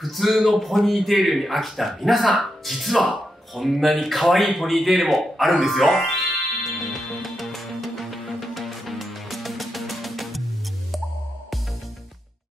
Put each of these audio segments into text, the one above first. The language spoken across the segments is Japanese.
普通のポニーテールに飽きた皆さん、実はこんなに可愛いポニーテールもあるんですよ。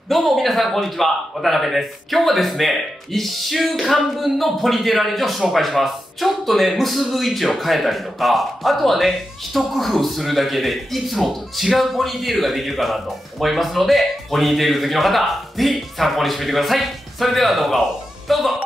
どうも皆さんこんにちは、渡辺です。今日はですね、1週間分のポニーテールアレンジを紹介します。ちょっとね、結ぶ位置を変えたりとか、あとはね、一工夫するだけで、いつもと違うポニーテールができるかなと思いますので、ポニーテール好きの方、ぜひ参考にしてみてください。それでは動画をどうぞ。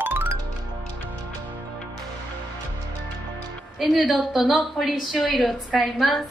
N ドットのポリッシュオイルを使います。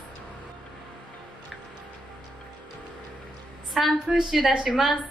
3プッシュ出します。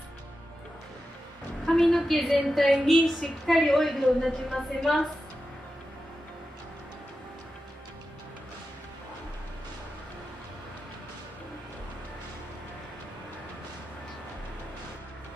髪の毛全体にしっかりオイルをなじませます。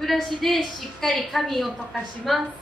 ブラシでしっかり髪を溶かします。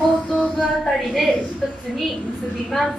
後頭部あたりで一つに結びます。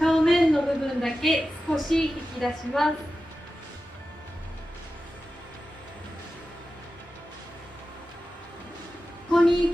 表面の部分だけ少し引き出します。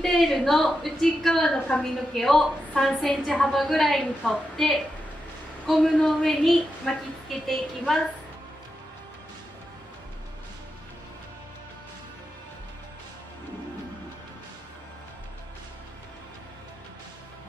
テールの内側の髪の毛を3センチ幅ぐらいに取ってゴムの上に巻きつけていきます。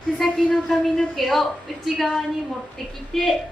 毛先の髪の毛を内側に持ってきて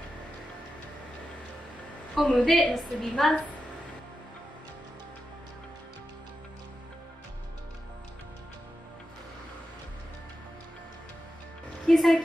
ゴムで結びます。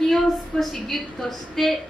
先を少しギュッとして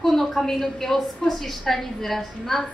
この髪の毛を少し下にずらします。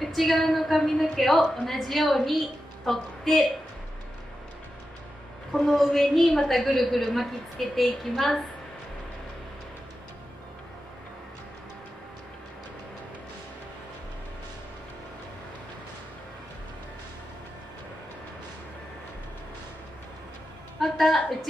内側の髪の毛を同じように取ってこの上にまたぐるぐる巻きつけていきます。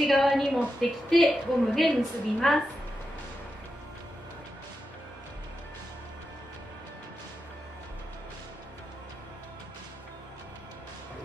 内側に持ってきてゴムで結びます。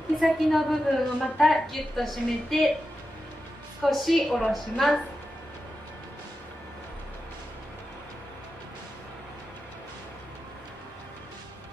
毛先の部分をまたギュッと締めて少し下ろします。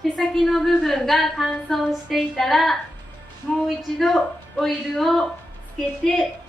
毛先の部分が乾燥していたらもう一度オイルをつけて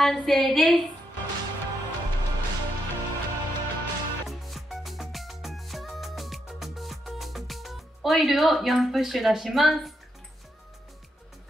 完成です。オイルを4プッシュ出します。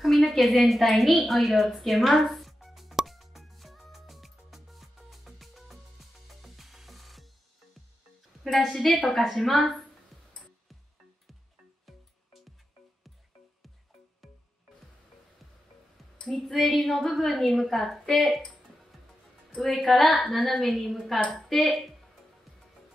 髪の毛全体にオイルをつけます。ブラシで溶かします。襟の部分に向かって上から斜めに向かって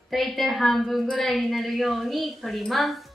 だいたい半分ぐらいになるように取ります。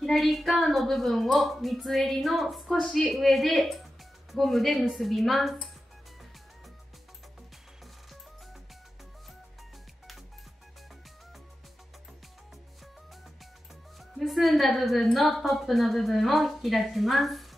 左側の部分を三つ襟の少し上でゴムで結びます。結んだ部分のトップの部分を引き出します。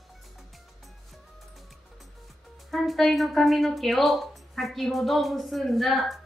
反対の髪の毛を先ほど結んだ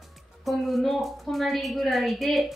ゴムの隣ぐらいで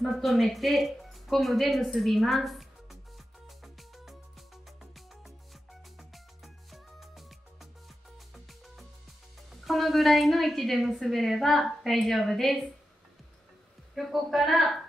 まとめてゴムで結びます。このぐらいの位置で結べれば大丈夫です。横から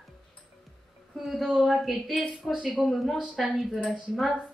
空洞を開けて少しゴムも下にずらします。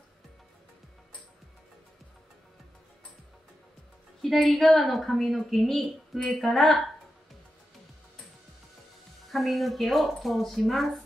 左側の髪の毛に上から髪の毛を通します。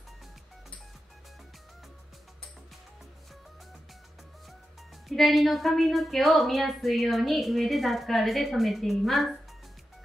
左の髪の毛を見やすいように上でダッカールで留めています。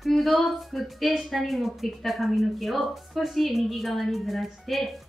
空洞を作って下に持ってきた髪の毛を少し右側にずらして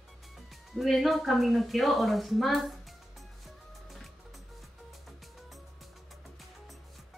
上の髪の毛を下ろします。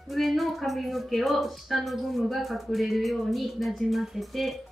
上の髪の毛を下のゴムが隠れるようになじませて。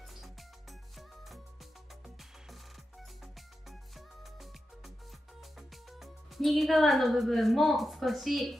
右側の部分も少し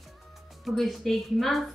ほぐしていきます。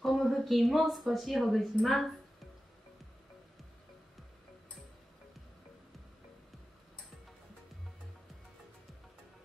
ゴム付近も少しほぐします。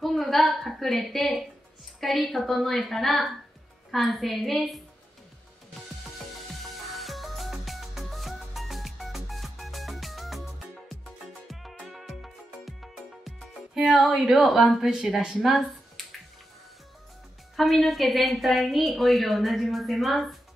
ゴムが隠れてしっかり整えたら完成です。ヘアオイルをワンプッシュ出します。髪の毛全体にオイルをなじませます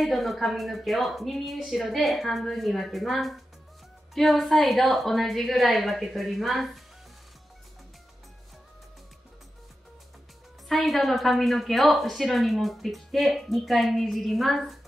サイドの髪の毛を耳後ろで半分に分けます両サイド同じぐらい分け取りますサイドの髪の毛を後ろに持ってきて2回ねじります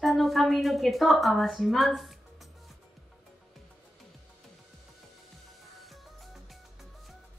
下の髪の毛と合わします。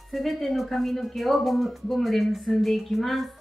すべての髪の毛をゴムゴムで結んでいきます。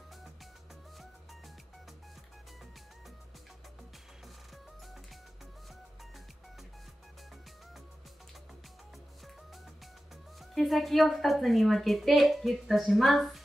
毛先を2つに分けてギュッとします。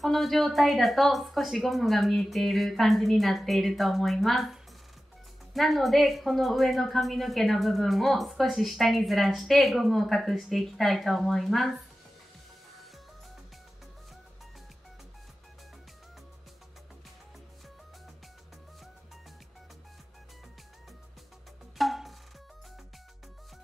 この状態だと少しゴムが見えている感じになっていると思います。なのでこの上の髪の毛の部分を少し下にずらしてゴムを隠していきたいと思います。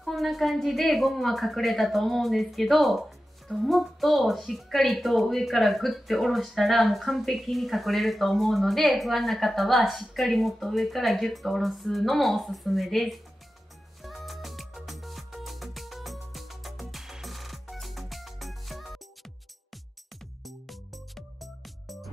こんな感じでゴムは隠れたと思うんですけどもっとしっかりと上からグッて下ろしたらもう完璧に隠れると思うので不安な方はしっかりもっと上からギュッと下ろすのもおすすめです。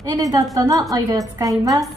エルドットのオイルを使います。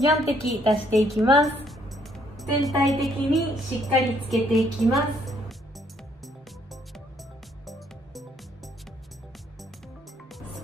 4滴出していきます。全体的にしっかりつけていきます。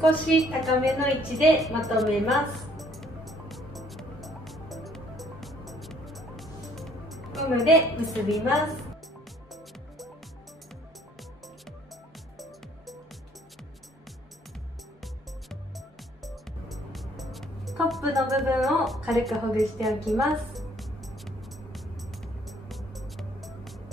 少し高めの位置でまとめます。ゴムで結びます。トップの部分を軽くほぐしておきます。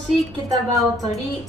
し毛束を取り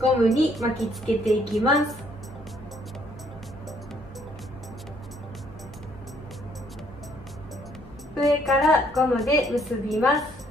ゴムに巻きつけていきます。上からゴムで結びます。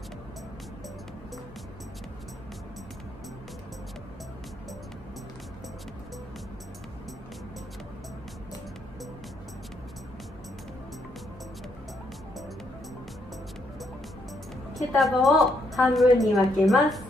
毛束を半分に分けます。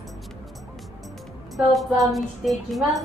ロープ編みしていきます。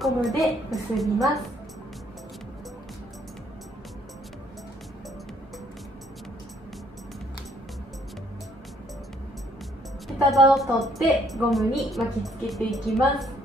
ゴムで結びます。毛束を取ってゴムに巻きつけていきます。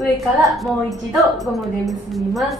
上からもう一度ゴムで結びます。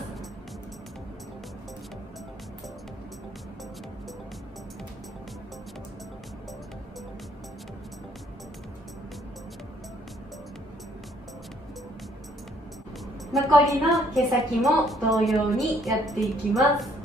残りの毛先も同様にやっていきます。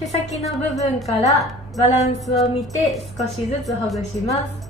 毛先の部分からバランスを見て少しずつほぐします。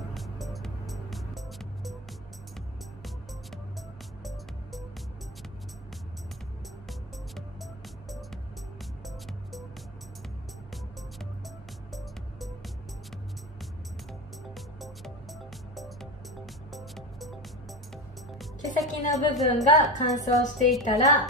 毛先の部分が乾燥していたら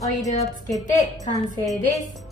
オイルをつけて完成です。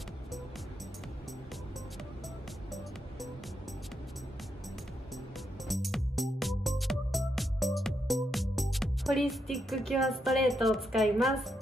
リスティックキュアストレートを使います。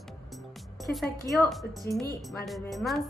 毛先を内に丸めます。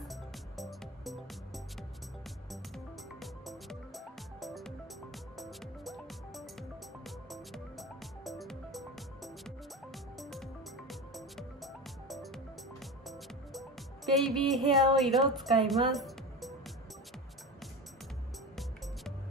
ベイビーヘアオイルを使います。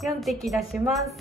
4滴出します。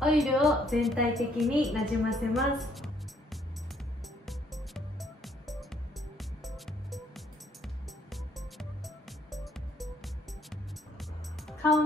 オイルを全体的になじませます。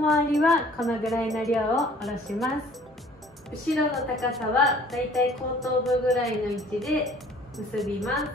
周りはこのぐらいの量を下ろします。後ろの高さはだいたい後頭部ぐらいの位置で結びます。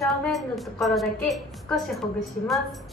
表面のところだけ少しほぐします。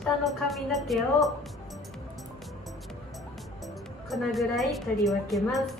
下の髪の毛をこのぐらい取り分けます。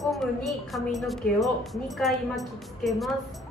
ゴムに髪の毛を2回巻きつけます。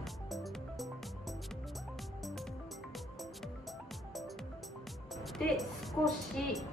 で少し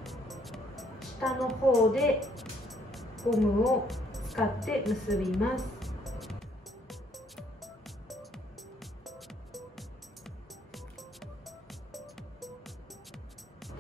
下の方でゴムを使って結びます。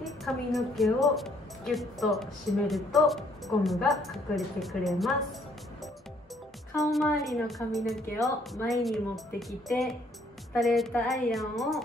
で髪の毛をギュッと締めるとゴムが隠れてくれます。顔周りの髪の毛を前に持ってきてストレートアイロンを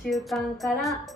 中間から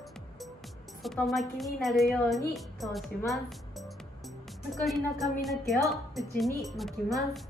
外巻きになるように通します。残りの髪の毛を内に巻きます。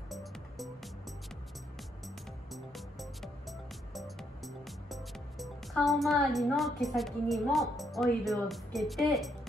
顔周りの毛先にもオイルをつけて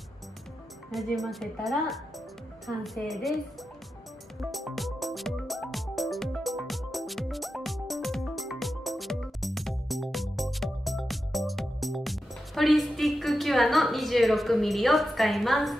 なじませたら完成です。ホリスティックキュアの 26mm を使います。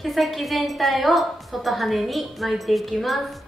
毛先全体を外羽に巻いていきます。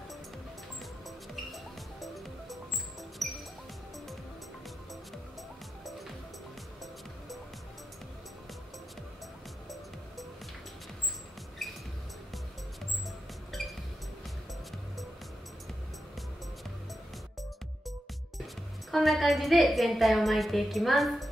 こんな感じで全体を巻いていきます。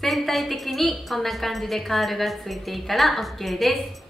全体的にこんな感じでカールがついていたら OK です。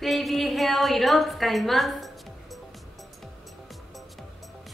ベイビーヘアオイルを使います。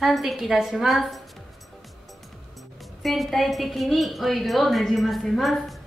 3滴出します。全体的にオイルをなじませます。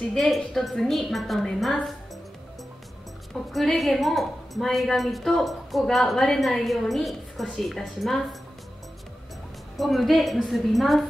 らいの位置で一つにまとめます。遅れ毛も前髪とここが割れないように少し出します。ゴムで結びます。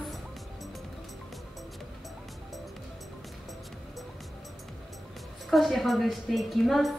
少しほぐしていきます。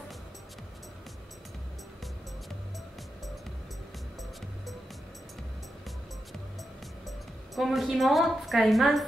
ゴム紐を使います。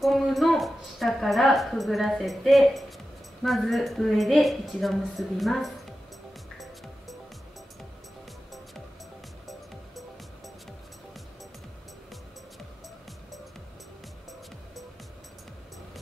ゴムの下からくぐらせてまず上で一度結びます。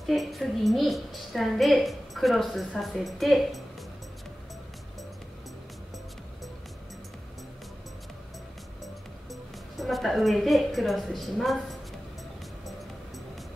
で次に下でクロスさせてまた上でクロスします。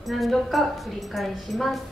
何度か繰り返します。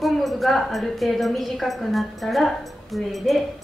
ゴムがある程度短くなったら上で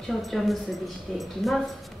蝶々結びしていきます。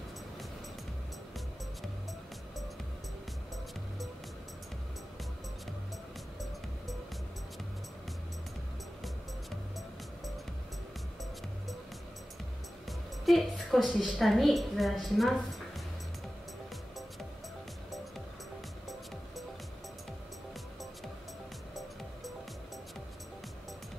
で少し下にずらします。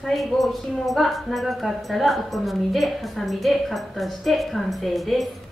最後紐が長かったらお好みでハサミでカットして完成です。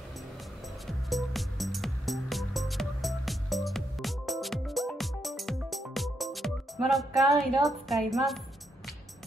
モロッカン色を使います。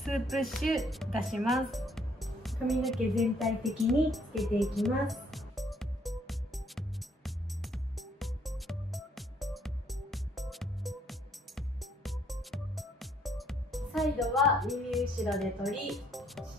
ツープッシュ出します。髪の毛全体的につけていきます。サイドは耳後ろで取り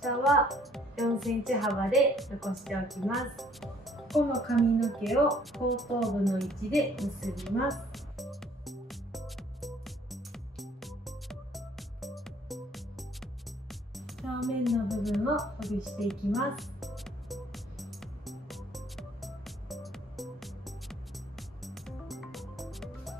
下は4センチ幅で残しておきます。この髪の毛を後頭部の位置で結びます。分をほぐしていきます。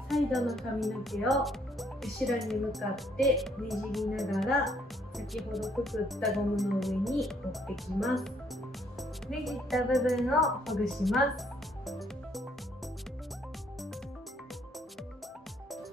サイドの髪の毛を後ろに向かってねじりながら先ほどくくったゴムの上に折ってきます。ねじった部分をほぐします。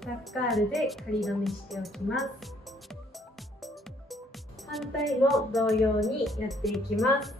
タッカールで仮止めしておきます。反対も同様にやっていきます。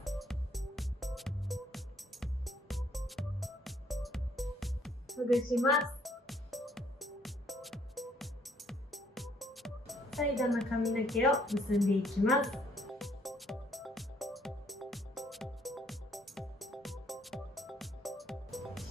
ほぐします。サイの髪の毛を結んでいきます。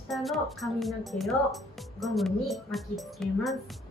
下の髪の毛をゴムに巻きつけます。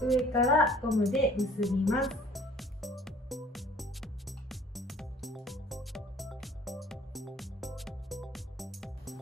上からゴムで結びます。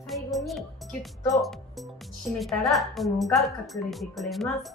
最後にギュッと締めたらゴムが隠れてくれます。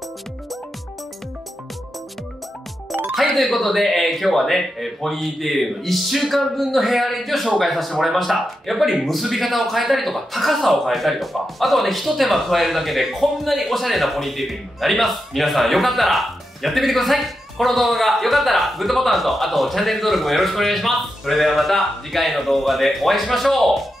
はい、ということで、えー今日はね、えーポニーテールの1週間分のヘアアレンジを紹介させてもらいました。やっぱり結び方を変えたりとか、高さを変えたりとか、あとはね、一手間加えるだけでこんなにおしゃれなポニーテールになります。皆さんよかったら、やってみてください。この動画が良かったら、グッドボタンと、あとチャンネル登録もよろしくお願いします。それではまた次回の動画でお会いしましょう。